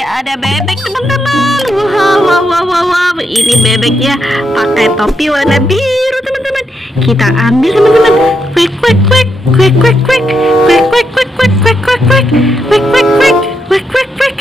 Ini ada bebek teman-teman. Wow, wow, wow, wow, wow. Ini bebeknya pakai topi warna biru teman-teman. Kita ambil teman-teman. Kwek, kwek, kwek, kwek, kwek, kwek, kwek, kwek, kwek, kwek, kwek, kwek, kwek, kwek, kwek, kwek, kwek, kwek, kwek.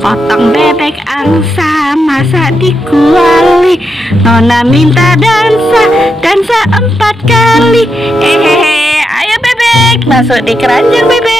Potong bebek angsa masa dikuali Nona minta dansa, dansa empat kali Hehehe, ayo bebek, masuk di keranjang bebek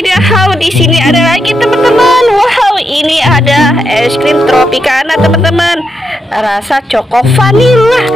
Wadidaw, di sini ada lagi teman-teman. Wow, ini ada es krim tropicana teman-teman. Rasa coko vanilla.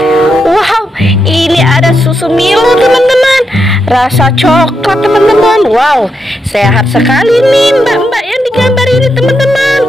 Wow, ini ada susu Milo teman-teman. Rasa coklat teman-teman. Wow, sehat sekali nih mbak-mbak yang digambar ini teman-teman.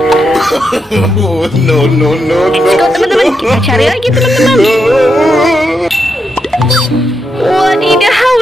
Oh, no, no, no, Let's go teman-teman, kita cari lagi teman-teman. Wadidaw,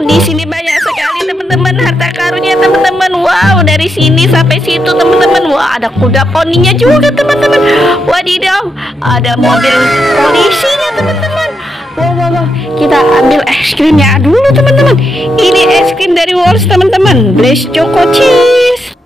teman-teman harta karunnya teman-teman. Wow, dari sini sampai situ teman-teman. Wah, ada kuda poninya juga teman-teman. Wadidaw, ada mobil polisinya teman-teman. Wow, wow, wow. Kita ambil es krimnya dulu teman-teman. Ini es krim dari Walls teman-teman. Blaze Choco Cheese.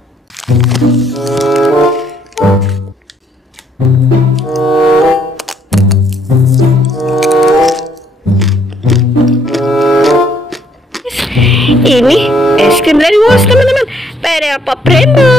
Ini es krim dari Walls teman-teman. Pedal Pop Premo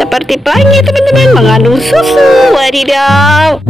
Seperti pelangi teman-teman. Mengandung susu Wadidaw.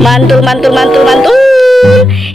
Mantul, mantul, mantul, mantul.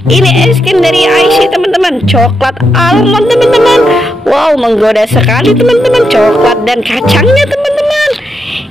Ini es krim dari Aisyah teman-teman. Coklat almond teman-teman. Wow, menggoda sekali teman-teman. Coklat dan kacangnya teman-teman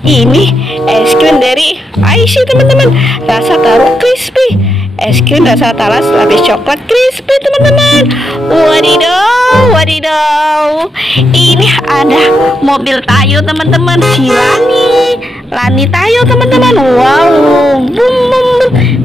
Ini es krim dari Aisyah teman-teman. Rasa taruh crispy. Es krim rasa talas lapis coklat crispy teman-teman. Wadidaw, wadidaw. Ini ada mobil tayo teman-teman. Si Lani. Lani tayo teman-teman. Wow. Bum bum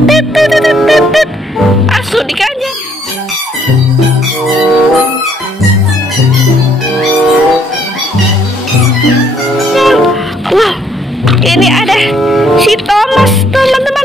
bum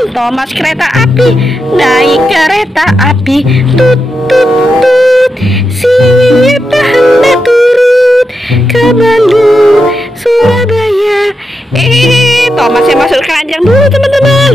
Thomas kereta api, naik kereta api, tut tut tut. Siapa hendak turut ke Bandung, Surabaya? Eh, Thomas yang masuk keranjang dulu, teman-teman.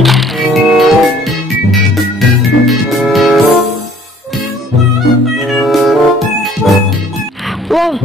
Wow,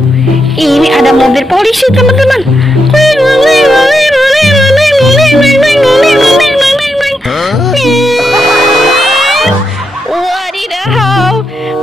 ini ada mobil polisi teman-teman. Wadidaw,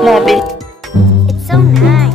mobil It's so nice.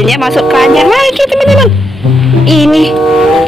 mobilnya masuk keranjang lagi teman-teman. Ini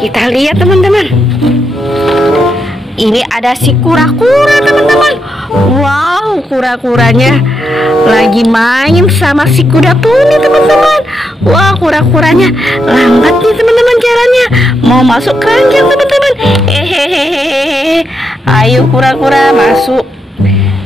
kita lihat teman-teman. Ini ada si kura-kura teman-teman. Wow, kura-kuranya lagi main sama si kuda poni teman-teman. Wah, kura-kuranya lambat nih teman-teman jalannya. Mau masuk keranjang teman-teman. Hehehehe. Ayo kura-kura masuk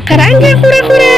keranjang kura-kura.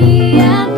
Ia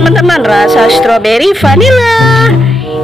teman-teman. Rasa strawberry vanilla.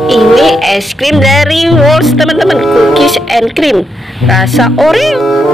Ini es krim dari Walls teman-teman. Cookies and cream. Rasa oreo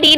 di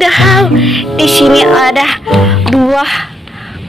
Di sini ada buah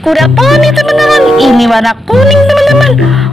kuda poni teman-teman. Ini warna kuning teman-teman.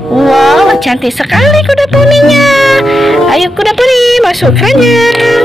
Wow, cantik sekali kuda poninya. Ayo kuda poni masuk keranjang.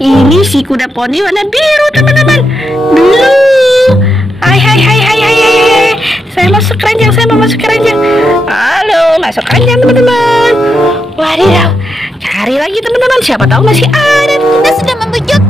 Ini si kuda poni warna biru teman-teman. Biru. Hai hai hai hai hai. Saya masuk keranjang, saya mau masuk keranjang. Halo, masuk keranjang teman-teman. Wadidaw, cari lagi teman-teman. Siapa tahu masih ada. Kita sudah membujuk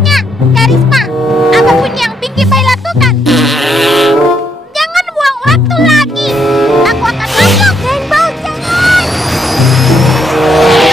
Karisma. Apa pun yang Pinky Pie lakukan. Jangan buang waktu lagi. Aku akan masuk. Rainbow, jangan.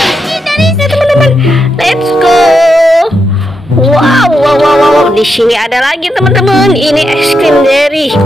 Pergi dari Ya teman-teman, let's go. Wow, wow, wow, wow. Di sini ada lagi teman-teman. Ini es krim dari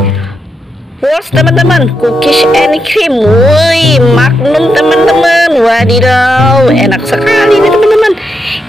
Wars teman-teman, cookies and cream. Woi, Magnum teman-teman. Wadidaw, enak sekali nih teman-teman.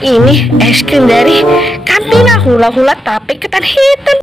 Ini es krim dari Campina hula-hula tapi ketan hitam.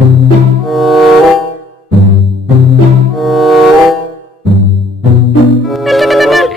teman-teman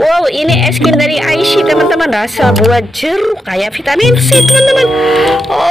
Wow ini es krim dari Aishi teman-teman. Rasa buah jeruk kayak vitamin C teman-teman.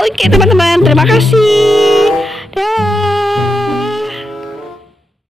Oke teman-teman. Terima kasih